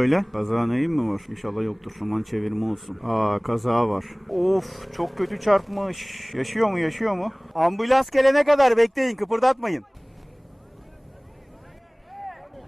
Öyle. Kaza neyim mi var? İnşallah yoktur. Aman çevirme olsun. Aa kaza var. Of çok kötü çarpmış. Yaşıyor mu yaşıyor mu? Ambulans gelene kadar bekleyin kıpırdatmayın.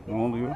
Ne oluyor?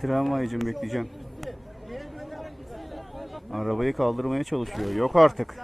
Tramvaycım bekleyeceğim. Arabayı kaldırmaya çalışıyor. Yok artık.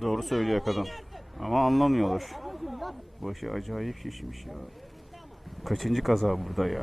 Doğru söylüyor kadın. Ama anlamıyorlar. Başı acayip şişmiş ya. Kaçıncı kaza burada ya?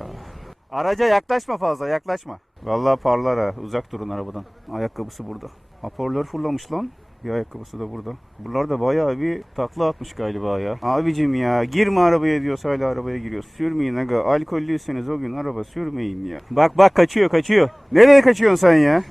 Araca yaklaşma fazla yaklaşma. Vallahi parlar ha. Uzak durun arabadan. Ayakkabısı burada. Hoparlör fırlamış lan. Bir ayakkabısı da burada. Bunlar da bayağı bir takla atmış galiba ya. Abicim ya girme arabaya diyorsa hala arabaya giriyor. Sürmeyin aga. Alkollüyseniz o gün araba sürmeyin ya. Bak bak kaçıyor kaçıyor. Nereye kaçıyorsun sen ya?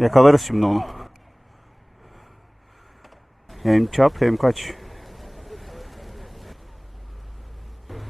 Yakalarız şimdi onu. Hem çap hem kaç.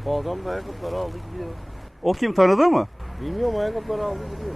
Bu adam da ayakkabıları aldı gidiyor. O kim tanıdı mı? Bilmiyorum ayakkabıları aldı gidiyor.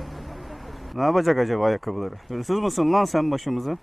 Ne yapacak acaba ayakkabıları? Hırsız mısın lan sen başımıza?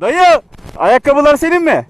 Dayı! Ayakkabılar senin mi?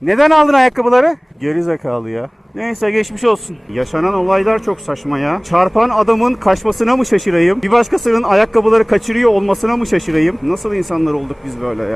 Neden aldın ayakkabıları? Geri zekalı ya. Neyse geçmiş olsun. Yaşanan olaylar çok saçma ya. Çarpan adamın kaçmasına mı şaşırayım? Bir başkasının ayakkabıları kaçırıyor olmasına mı şaşırayım? Nasıl insanlar olduk biz böyle ya?